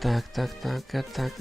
Так, так, так, е, так.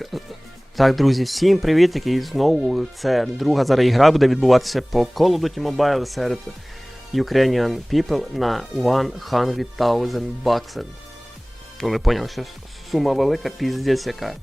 Так, друзі, всім привіт! І знову це друга зараз ігра буде відбуватися по Call of Duty Mobile серед Ukrainian People на 100,000 баксів. Ну, ви поняли, що сума велика, піздець яка.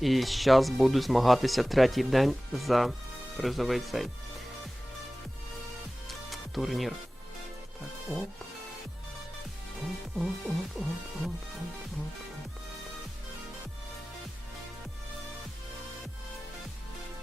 І зараз буду змагатися третій день за призовий цей турнір. Так, оп. Оп, оп, оп, оп, оп, оп, оп, оп.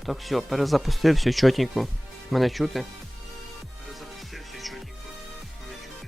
Так, все, перезапустив, все чотенько. Мене чути? Перезапустив, все чотенько. Мене чути?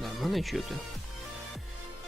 Да, мене чути.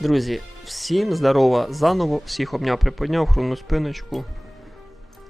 Друзі, всім здорова заново, всіх обняв, приподняв, хрумну спиночку.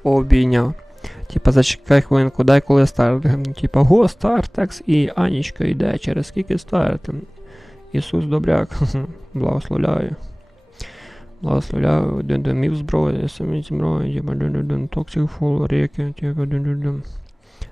Обійняв. Типа, зачекай хвилинку, дай коли старт. Типа, го, старт, текс і Анічка йде, через скільки старт. Ісус Добряк, благословляю. Благословляю, дин домів зброї, самі зброї, дин дин токсик фул, дин дин дин.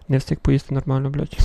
Не встиг поїсти нормально, блядь.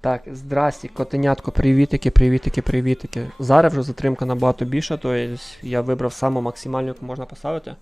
Так, здрасті, котенятко, привітики, привітики, привітики. Зараз вже затримка набагато більша, то є я вибрав саму максимальну, яку можна поставити.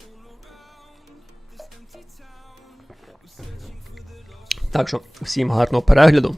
Так що, всім гарного перегляду.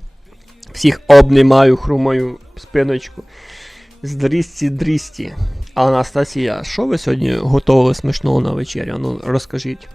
Всіх обнімаю, хрумаю спиночку. Здрісті, дрісті. Анастасія, що ви сьогодні готували смачного на вечерю? Ну, розкажіть.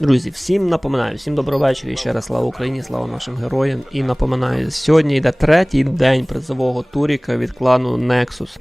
Друзі, всім напоминаю, всім доброго вечора і ще раз слава Україні, слава нашим героям. І напоминаю, сьогодні йде третій день призового туріка від клану Nexus,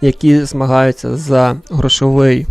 які змагаються за грошовий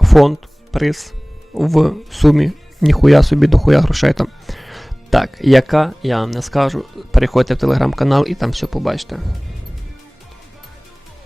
фонд, приз в сумі. Ніхуя собі дохуя грошей там. Так, яка, я вам не скажу. Переходьте в телеграм-канал і там все побачите.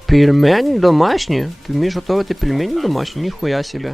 Пельмені домашні? Ти вмієш готувати пельмені домашні? Ніхуя собі.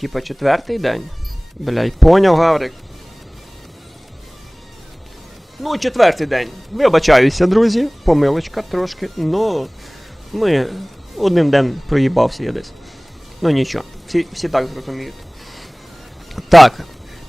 Типа четвертий день. Блядь, поняв, Гаврик. Ну, четвертий день. Вибачаюся, друзі. Помилочка трошки. Ну, ми один день проїбався я десь. Ну нічого, всі, всі так зрозуміють. Так.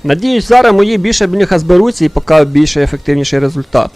Надіюсь, зараз мої більше бляха зберуться і покажуть більше ефективніший результат.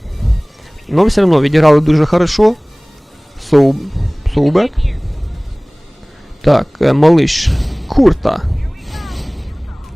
Ну, все одно відіграли дуже хорошо. So, so. Так, е, малиш. Курта.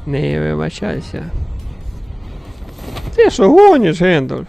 Не вибачайся. Ти що гониш, Гендальф?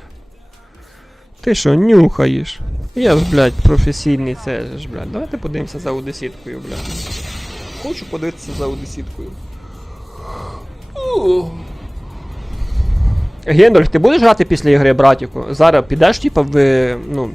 Ти що, нюхаєш? Я ж, блядь, професійний це ж, блядь. Давайте подивимося за одесіткою, блядь. Хочу подивитися за одесіткою. Ух. Гендальф, ти будеш грати після ігри, братіку? Зараз підеш, типа, в. ну.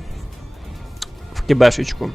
В кібешечку.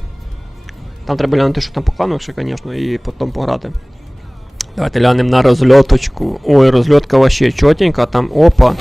Там треба глянути, що там по клану, ще, звісно, і потім пограти. Давайте глянемо на розльоточку. Ой, розльотка вообще чотенька, там опа.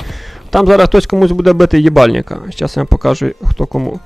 Там зараз хтось комусь буде бити їбальника. Зараз я вам покажу, хто кому.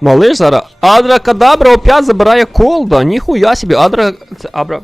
Малиш зараз. Адракадабра опять забирає колда. Ніхуя собі. Адра. Це Абра.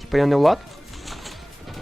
Типа я не Влад?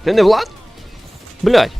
Ти не Влад? Блять.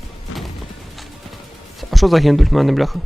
А що за гендуль в мене, бляха?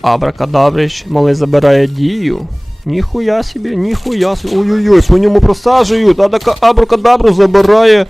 Абракадабрич, малий забирає дію. Ніхуя собі, ніхуя собі. Ой-ой-ой, по ньому просаджують. Адака абракадабру забирає.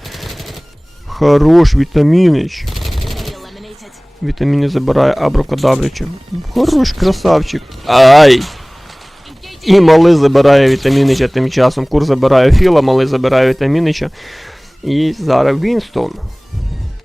Хорош, вітамінич. Вітаміни забирає абракадабрича. Хорош, красавчик. Ай! І малий забирає вітамінича тим часом. Кур забирає Філа, малий забирає вітамінича. І зараз Вінстон.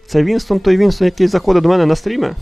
Це Вінстон той Вінстон, який заходить до мене на стріми?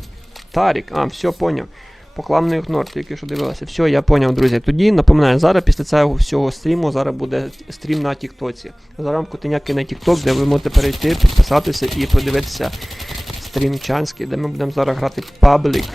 Тарік, а, все, поняв. Покламний ігнор, тільки що дивилася. Все, я поняв, друзі. Тоді напоминаю, зараз після цього всього стріму зараз буде стрім на Тіктоці. Зараз котеняки на Тікток, де ви можете перейти, підписатися і подивитися стрім чанський, де ми будемо зараз грати паблік.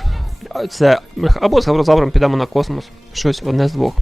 Це або з Гаврозавром підемо на космос. Щось одне з двох.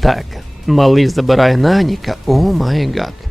Так, малий забирає Наніка. О май гад.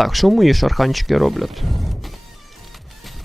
Так, що мої шарханчики роблять?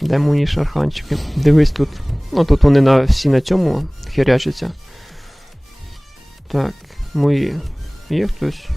Де мої шарханчики? Дивись тут. Ну тут вони на, всі на цьому херячаться. Так, мої. Є хтось?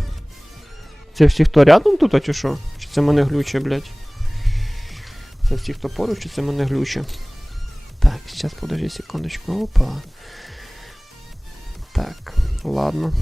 Це всі, хто рядом тут, а чи що? Чи це мене глюче, блядь? Це всі, хто поруч, чи це мене глюче? Так, зараз подожди секундочку. Опа. Так, ладно.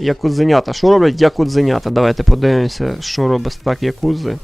Якудзенята. Що роблять якудзенята? Давайте подивимося, що робить стак якудзи.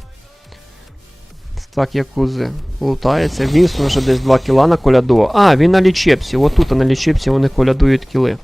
Стак якузи лутається. Вінстон вже десь 2 кіла на коляду. А, він на лічепсі. Отут на лічепсі вони колядують кіли.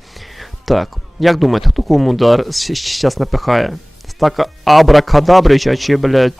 Так, як думаєте, хто кому удар зараз напихає? Стака Абракадабрича чи, блядь,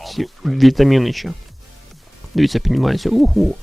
Вітамінича? Дивіться, піднімається. Уху.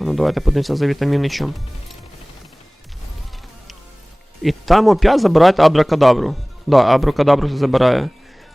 Ну давайте подивимося за Вітаміничем. І там опять забирають Абракадабру. Да, Абракадабру забирає.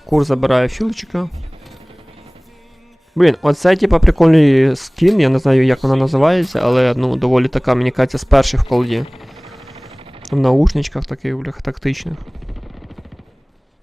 Кур забирає філчика. Блін, оце типа прикольний скін, я не знаю, як вона називається, але ну, доволі така, мені кажеться, з перших в колді. В наушничках таких, блях, тактичних.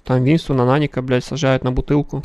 Там Вінстона, Наніка, блядь, сажають на бутилку.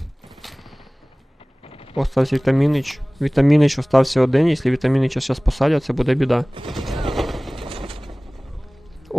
Остався Вітамінич. Вітамінич остався один, якщо Вітамінича зараз посадять, це буде біда.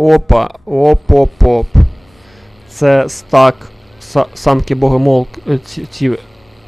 Опа, оп-оп-оп. Це стак са- самки богомол. е, Ці, ці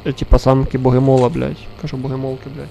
е, типа самки богомола, блядь. Кажу богомолки, блядь.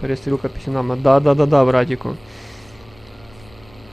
Перестрілка пісюнами. Да-да-да-да, братіку.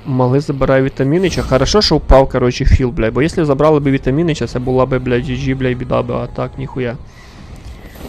Мали забирає вітамінича. Хорошо, що упав, короче, філ, блядь. Бо якщо забрали б вітамінича, це була б, блядь, GG, блядь, біда би, а так, ніхуя.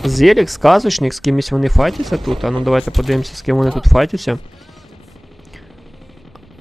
Зелік, сказочник, з кимось вони файтяться тут. А ну давайте подивимося, з ким вони тут файтяться.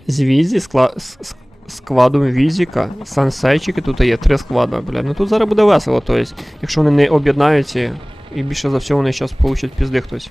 З Візі, скла... з, складом Візіка, сансайчики тут є, три склада, блядь. Ну тут зараз буде весело, то есть, якщо вони не об'єднаються, і більше за все вони зараз получать пізди хтось.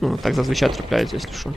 Ну, так зазвичай трапляється, якщо що.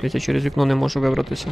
Дивіться, через вікно не можу вибратися.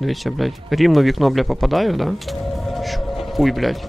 Дивіться, блядь. Рівно вікно, бля, попадаю, да? Хуй, блядь.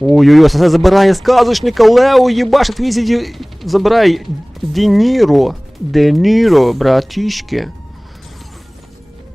Ой-ой-ой, це забирає сказочника Лео, їбашить візі ді... забирає Деніро. Деніро, братішки.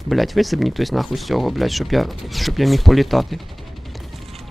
Блять, висипні хтось нахуй з цього, блять, щоб я. щоб я міг політати.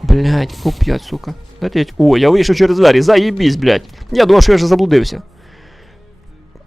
Блять, оп'ять, сука. Дайте. О, я вийшов через двері, заєбісь, блять. Я думав, що я вже заблудився.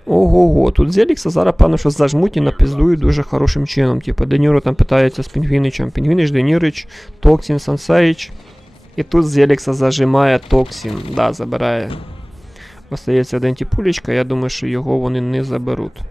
Ого-го, тут Зелікса зараз, певно, що зажмуть і напіздують дуже хорошим чином. Типу, Деніро там питається з Пінгвіничем. Пінгвінич, Денірич, Токсін, Сансейч. І тут Зелікса зажимає Токсін. Да, забирає. Остається один тіпулечка, я думаю, що його вони не заберуть.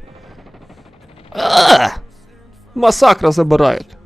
Масакра забирають.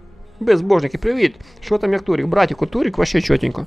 Безбожники, привіт! Що там як Турік? Братіку, Турік вообще чотенько.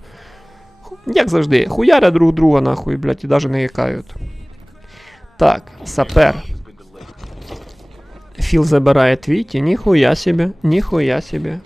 Як завжди, хуяря друг друга нахуй, блядь, і даже не якають. Так, сапер. Філ забирає твіті, ніхуя себе, ніхуя себе.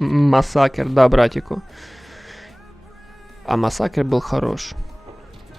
М- Масакер, да, братику. А масакер был хорош.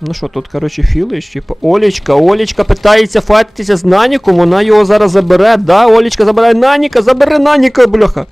Ну що, тут, короче, Філич, типу. Олечка, Олечка питається файтитися з Наніком, вона його зараз забере, да? Олечка забирає Наніка, забери Наніка, бляха.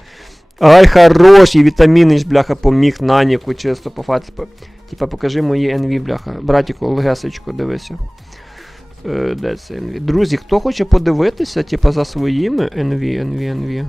Ай, хорош, і вітамінич, бляха, поміг Наніку чисто пофатися. Типа, покажи мої NV, бляха. Братіку, легесечку, дивися. Е, де це NV? Друзі, хто хоче подивитися, типа, за своїми NV, NV, NV.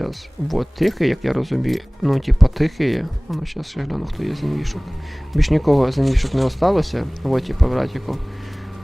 Щас. Вот, тихий, як я розумію. Ну, типа, тихий ну, щас ще гляну, хто є з інвішок. Більш нікого з інвішок не осталося. Вот, типа, братіку.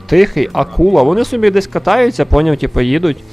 Тихий, акула. Вони собі десь катаються, поняв, типа, їдуть.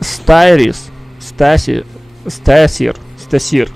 Стайріс. Стасі. Стасір. Стасір.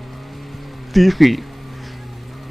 Тихий.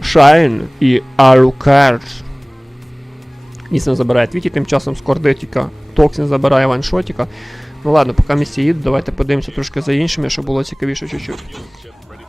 Шайн і Арукардж. Нісон забирає твіті, тим часом з кордетіка. Токсин забирає ваншотіка. Ну ладно, поки місці їду, давайте подивимося трошки за іншими, щоб було цікавіше чуть-чуть.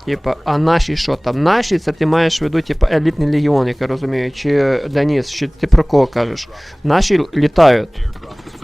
Типа, а наші що там? Наші це ти маєш в виду, типа, елітний легіон, як я розумію, чи Даніс, чи ти про кого кажеш? Наші літають.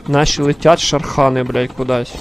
Наші летять шархани, блядь, кудись.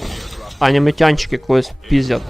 А німитянчики когось піздять.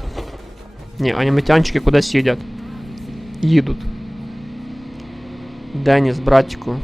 Ні, а німитянчики кудись їдять. Їдуть. Деніс, братику.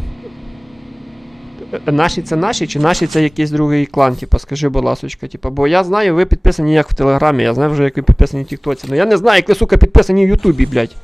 Наші це наші, чи наші це якийсь другий клан, типа, скажи, будь ласочка, типа, бо я знаю, ви підписані як в Телеграмі, я знаю вже, як ви підписані в Тіктоці. Ну я не знаю, як ви, сука, підписані в Ютубі, блядь.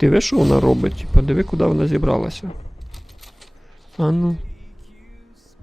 Диви, що вона робить? Типа, диви, куди вона зібралася. А ну.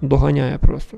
Доганяє просто.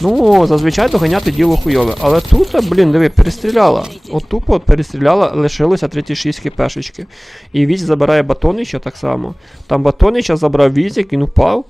Ну, зазвичай доганяти діло хуйове. Але тут, блін, диви, перестріляла. От тупо перестріляла, лишилося 36 хпшечки. І візь забирає батонича так само. Там батонича забрав візик, він упав.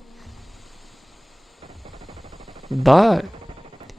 Да.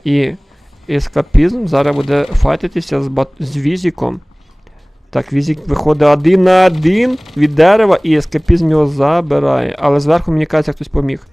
І ескапізм зараз буде файтитися з, бат... з візіком. Так, візик виходить один на один від дерева, і ескапізм його забирає. Але зверху, мені кажеться, хтось поміг.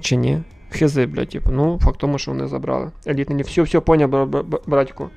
Чи ні? Хизи, блядь, типу. Ну, факт тому, що вони забрали. Елітний. Все, все, поняв, бра- бра- бра- братьку.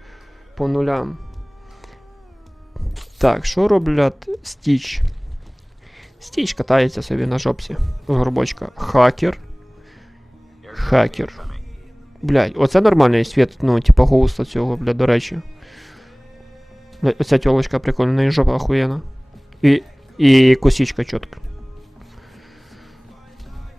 По нулям. Так, що роблять Стіч? Стіч катається собі на жопсі. Горбочка. Хакер. Хакер. Блядь, оце нормальний світ, ну, типа гоуста цього, блядь, до речі. Блядь, оця тілочка прикольна, неї жопа охуєнна. І, і косічка чітка.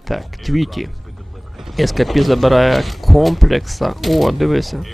Так, твіті. СКП забирає комплекса. О, дивися.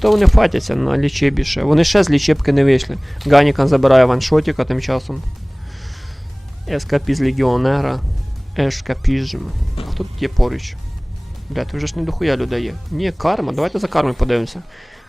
То вони фатяться на лічебі ще. Вони ще з лічебки не вийшли. Ганікан забирає ваншотіка тим часом. СКП з легіонера. Ешкапіжм. Хто тут є поруч? Бля, ти вже ж не дохуя людей є. Ні, карма, давайте за кармою подивимося.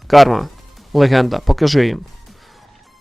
Карма. Легенда, покажи їм.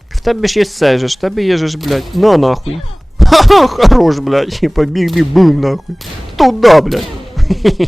В тебе ж є це же ж, в тебе є ж, блядь. На нахуй. Ха-ха, хорош, блядь. І побіг біг бум нахуй. Туда, блядь.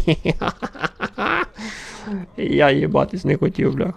Я їбатись не хотів, бляха.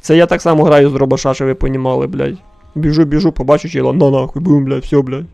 Це я так само граю з дробаша, що ви понімали, блядь. Біжу, біжу, побачу чила, на нахуй, бум, блядь, все, блядь.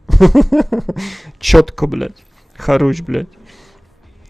Чотко, блядь. Харуч, блядь.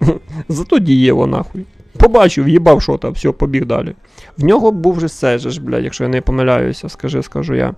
Зато дієво, нахуй. Побачив, в'їбав що там, все, побіг далі. В нього був же сежеш, блядь, якщо я не помиляюся, скажи, скажу я.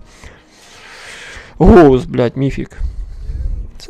Гоус, блядь, міфік.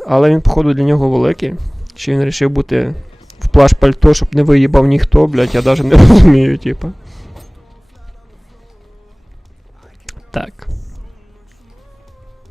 Але він, походу, для нього великий. Чи він вирішив бути в плащ пальто, щоб не виїбав ніхто, блядь, я навіть не розумію, типа. Так.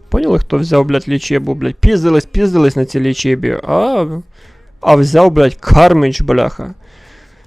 Поняли, хто взяв, блядь, лічебу, блядь? Піздились, піздились на цій лічебі, а. А взяв, блядь, кармич, бляха.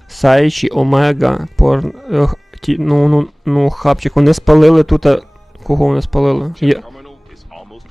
Сайчі, Омега, порн. е, х- ті, ну, ну, ну, хапчик, вони спалили тут. а- Кого вони спалили? Я,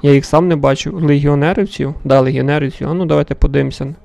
я їх сам не бачив. Легіонерівців? Да, легіонерівців. А ну давайте подивимося.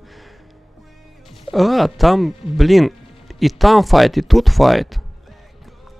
А, там, блін. І там файт, і тут файт.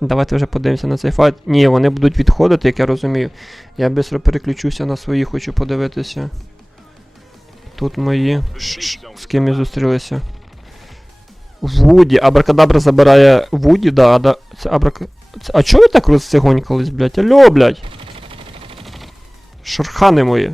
Давайте вже подивимося на цей файт. Ні, вони будуть відходити, як я розумію. Я швидко переключуся на свої, хочу подивитися. Тут мої. Ш- ш- З ким ми зустрілися. Вуді. Абракадабра забирає Вуді, да, а да. Це абрак... Це... А чого ви так розцигонькались, блядь? Алло, блядь. Шархани мої.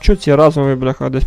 Чо ці разом, бляха, десь.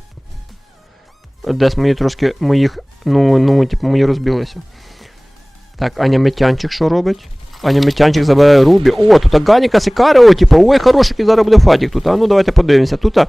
Десь мої трошки моїх. Ну, ну, типу, мої розбилися. Так, Аня Митянчик що робить? Аня Митянчик забирає Рубі. О, тут Ганіка Сикари, о, типу, ой, хороший, зараз буде фатік тут. А ну давайте подивимося. Тут а,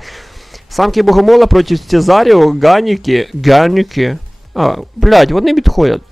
самки Богомола проти Цезаріо, Ганіки, Ганіки. А, блядь, вони відходять.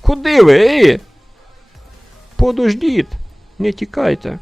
Куди ви? Ей? Подождіть. Не тікайте.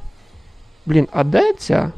Блін, а де ця?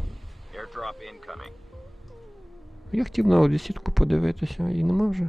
Я хотів на одесітку подивитися, і нема вже.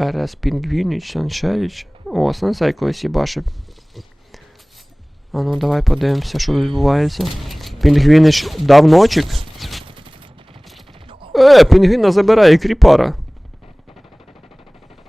РС Пінгвініч, Саншевич. О, Сансей когось їбашив. А ну давай подивимося, що відбувається. Пінгвінич дав ночик. Е, пінгвіна забирає кріпара.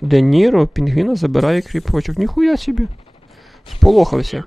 Де Ніро, пінгвіна забирає кріпочок. Ніхуя собі. Сполохався.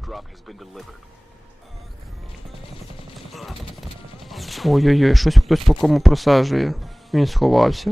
Ой-ой-ой, щось хтось по кому просаджує. Він сховався.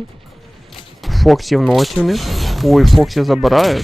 Фоксі в носі в них. Ой, Фоксі забирає.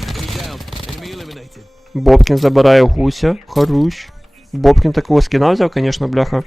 Бобкін забирає гуся. Харусь. Бобкін такого скіна взяв, конечно, бляха.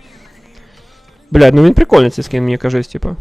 Блядь, ну він прикольний цей скін, мені кажись, типа.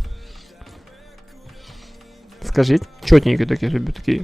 Скажіть, чотненький такий собі, такий.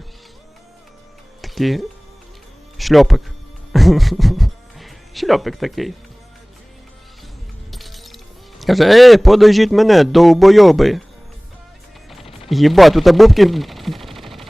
Такий. Шльопик. Шльопик такий. Каже, ей, подождіть мене, довбойоби. Єба, тут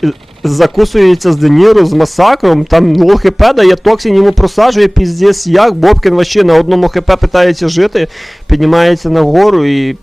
е, закусується з Деніру, з масакром, там лохи дає, Токсін йому просаджує, піздець як, Бобкін вообще на одному хп питається жити, піднімається нагору і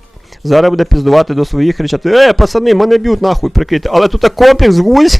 зараз буде піздувати до своїх кричати, е, пацани, мене б'ють нахуй, прикрийте. Але тут комплекс гусь,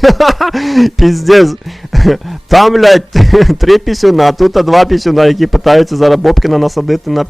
піздець. Там, блядь, три пісюна, тут два пісюна, які питаються зараз Бобкіна насадити на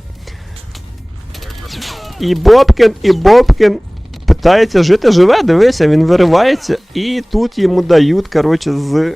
і Бобкін, і Бобкін питається жити, живе, дивися, він виривається, і тут йому дають, коротше, з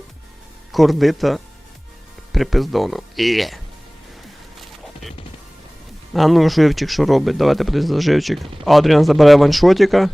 кордита припиздовно. Є. А ну, живчик, що робить? Давайте подивимось за живчик. Адріан забирає ваншотіка.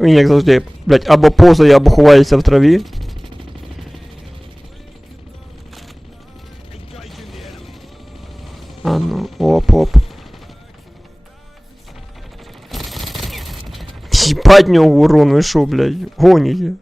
Він як завжди, блядь, або позає, або ховається в траві. А ну, оп-оп. Ебать нього урон, ви шо, блядь, гоніте.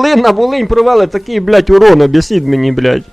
коли на Волинь провели такий, блядь, урон, об'ясніть мені, блядь.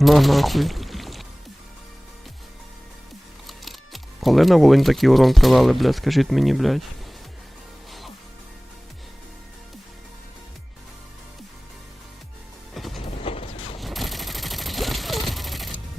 На нахуй. Коли на Волинь такий урон провели, блядь, скажіть мені, блядь.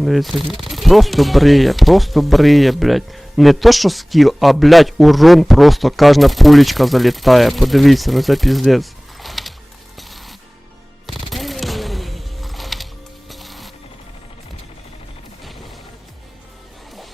Дивіться, просто бриє, просто бриє, блядь. Не то що скіл, а, блядь, урон просто кожна пулечка залітає. Подивіться, ну це піздець. Enemy eliminated.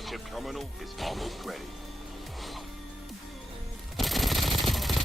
Chip terminal is almost ready.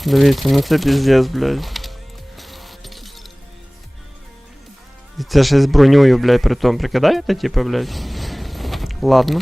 Дивіться, ну це піздець, блядь. І це ще з бронюю, блядь, при тому прикидаєте, типа, блядь? Ладно.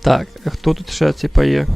Так, а хто тут ще, типа, є?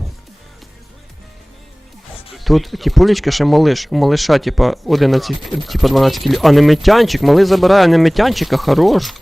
Тут ті пулечки ще малиш. У малиша, типа, 11, типа 12 кілів. А неметянчик, малий забирає неметянчика, хорош.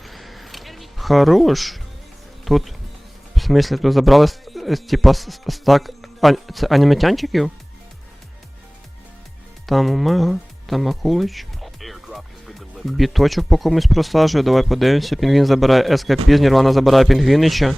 Хорош. Тут. В смислі, тут забрали, типа, стак. А, це анеметянчиків? Там Омега, там Акулич. Біточок по комусь просаджує, давай подивимося. Пінгвін забирає ескапіз, Нірвана забирає Пінгвінича.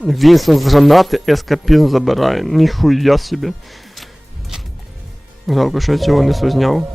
Вінсон з гранати ескапізм забирає. Ніхуя собі. Жалко, що я цього не сузняв.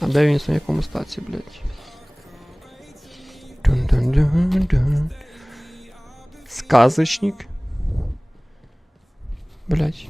А де Вінсон в якому стаці, блядь? Дун-дун-дун-дун. Сказочник. Блядь.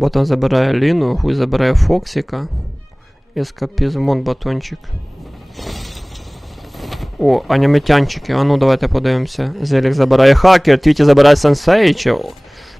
Ботан забирає Ліну, хуй забирає Фоксіка. Ескапізмон батончик. О, анімітянчики. А ну давайте подивимося. Зелік забирає хакер, Твіті забирає Сенсейча.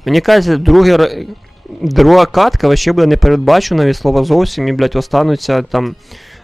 Мені кажеться, другий, друга катка вообще буде непередбачена від слова зовсім і, блядь, остануться там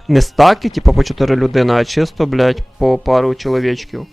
не стаки, типу по 4 людини, а чисто, блядь, по пару чоловічків.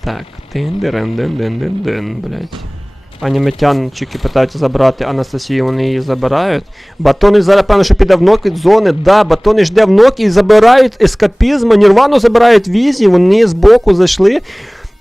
Так, тин дин дин дин дин дин блядь. Анімітянчики питаються забрати Анастасію, вони її забирають. Батони зараз, певно, що піде в нок від зони. Да, батони жде в нок і забирають ескапізм. Нірвану забирають візі, вони збоку зайшли.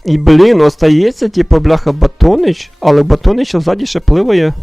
І, блін, остається, типу, бляха, батонич, але батонич ззаді ще пливає.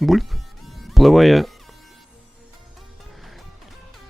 Бульк. Пливає.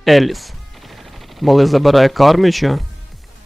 Еліс. Малий забирає Карміча.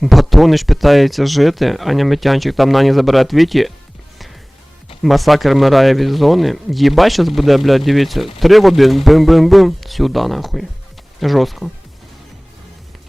Батонич питається жити, Аня Митянчик там Нані забирає твіті. Масакр вмирає від зони. Їбать, щас буде, блядь, дивіться. 3 в 1. Бим-бим-бим. Сюда нахуй. Жорстко.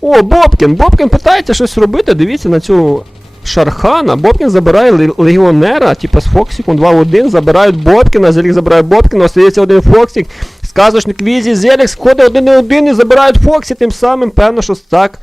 О, Бобкін! Бобкін питається щось робити. Дивіться на цю Шархана. Бобкін забирає легіонера, типа з Фоксіком 2 в 1. Забирають Бобкіна, Зелік забирає Бобкіна, остається один Фоксік. Сказочник Візі, Зелік входить один на один і забирають Фоксі, тим самим певно, що стак,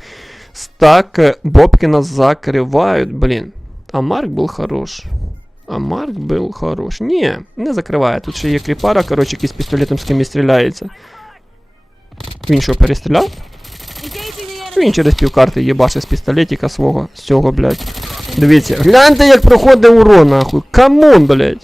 стак е, Бобкіна закривають, блін. А Марк був хорош. А Марк був хорош. Ні, не закриває. Тут ще є кріпара, коротше, який з пістолетом з кимось стріляється. Він що, перестріляв? Він через півкарти їбаше з пістолетика свого, з цього, блядь. Дивіться, гляньте, як проходить урон, нахуй. Камон, блядь.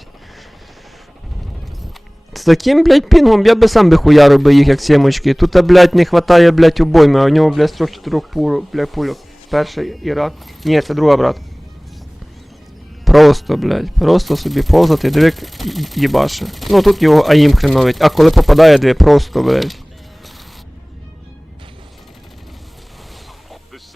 З таким, блядь, пінгом я би сам би хуярив би їх, як сімочки. Тут, блядь, не хватає, блядь, обойми, а у нього, блядь, з трьох-чотирьох пульок. Перший Ірак. Ні, це друга, брат. Просто, блядь, просто собі повзати, диви, їбаше. Ну тут його аїм хреновить, а коли попадає дві, просто, блядь.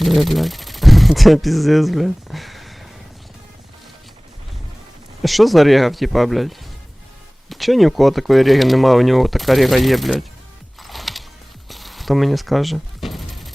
Бля, блядь. Це пиздец, блядь. Що за рега, типа, блядь? Чо ні у кого такої реги немає, у нього така рега є, блядь. Хто мені скаже?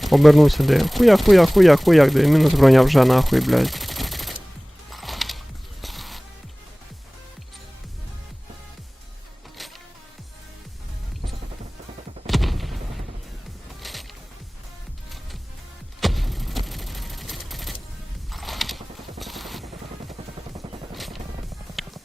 Обернувся де. Хуя, хуя, хуя, хуяк, де. Мінус броня вже нахуй, блядь.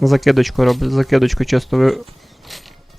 Закидочку роблять, закидочку часто ви...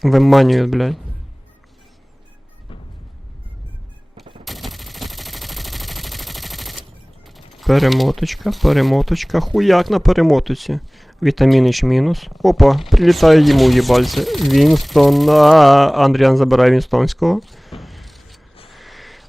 виманюють, блядь. Перемоточка, перемоточка, хуяк на перемотоці. Вітамінич мінус. Опа, прилітає йому їбальце. Вінстон. Андріан забирає Вінстонського.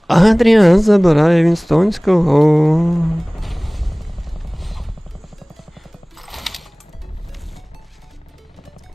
Адріан забирає Вінстонського.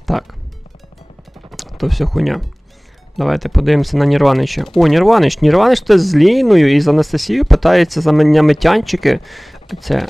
Так. То все хуйня. Давайте подивимося на Нірванича. О, Нірванич. Нірванич то з Ліною і з Анастасією питається за мене. Це.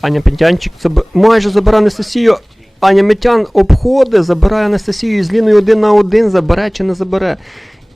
Аня Петянчик це б- майже забирає Анастасію. Аня Митян обходить, забирає Анастасію з Ліною один на один, забере чи не забере.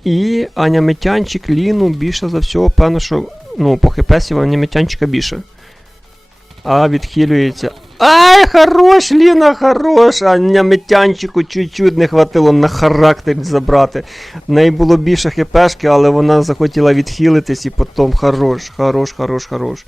І Аня Митянчик Ліну більше за всього, певно, що ну, по хпсів Аня Митянчика більше. А відхилюється. Ай, хорош, Ліна, хорош! Аня Митянчику чуть-чуть не хватило на характер забрати. В неї було більше хпшки, але вона захотіла відхилитись і потім хорош, хорош, хорош, хорош.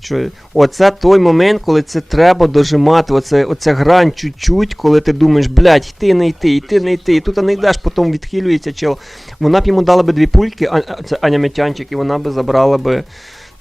Що, оце той момент, коли це треба дожимати, оце, оця грань чуть-чуть, коли ти думаєш, блядь, йти не йти, йти не йти, і тут не йдеш, потім відхилюється чел. Вона б йому дала би дві пульки, а, а- це Аня Митянчик, і вона би забрала би,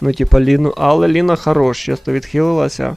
ну, типа, Ліну. Але Ліна хорош, чисто відхилилася.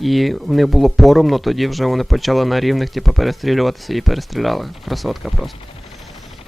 І в них було поромно, тоді вже вони почали на рівних, типу, перестрілюватися і перестріляли. Красотка просто.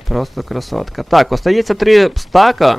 Просто красотка. Так, остається три стака.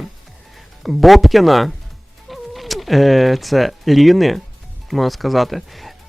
Бобкіна. Е, це Ліни, можна сказати.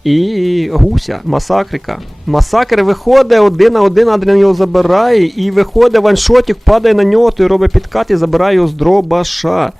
І Гуся, Масакрика. Масакр виходить один на один, Адріан його забирає, і виходить ваншотик, падає на нього, той робить підкат і забирає його з дробаша.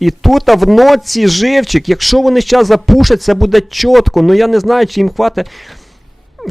І тут в ноці живчик, якщо вони зараз запушать, це буде чітко. Ну я не знаю, чи їм хватить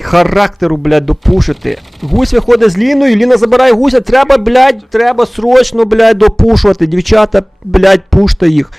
характеру, блядь, допушити. Гусь виходить з Ліною, Ліна забирає гуся. Треба, блядь, треба срочно, блядь, допушувати. Дівчата, блядь, пуште їх.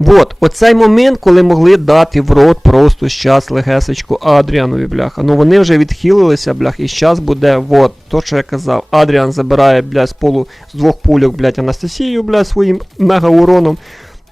Вот, оцей момент, коли могли дати в рот просто щас легесечку Адріанові, бляха. Ну вони вже відхилилися, блях, і щас буде, вот, то, що я казав. Адріан забирає, блядь, з полу з двох пульок, блядь, Анастасію, блядь, своїм мега уроном.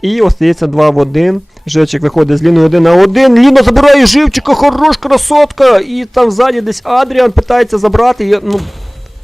І остається 2 в 1. Живчик виходить з Ліною 1 на 1. Ліна забирає живчика, хорош, красотка. І там ззаді десь Адріан питається забрати. І, ну,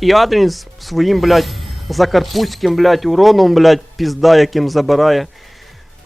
і Адріан своїм, блядь, закарпутським, блядь, уроном, блядь, пізда, яким забирає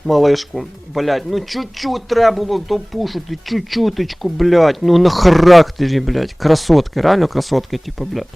малишку. Блядь, ну чуть-чуть треба було допушити, чуть-чуточку, блядь. Ну на характері, блядь. Красотки, реально красотки, типу, блядь.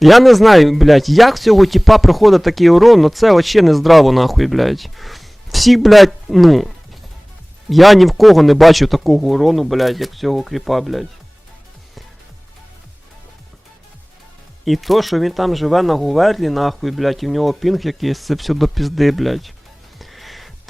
Я не знаю, блядь, як цього типа проходить такий урон, ну це вообще не здраво, нахуй, блядь. Всі, блядь, ну. Я ні в кого не бачив такого урону, блядь, як цього кріпа, блядь. І то, що він там живе на Гуверлі, нахуй, блядь, і в нього пінг якийсь, це все до пізди, блядь.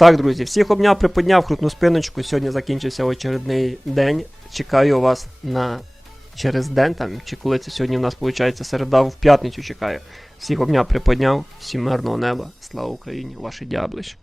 Так, друзі, всіх обняв, приподняв крутну спиночку. Сьогодні закінчився очередний день. Чекаю вас на через день там, чи коли це сьогодні в нас виходить середа, в п'ятницю чекаю. Всіх обняв, приподняв, всім мирного неба. Слава Україні, ваші дяблищ.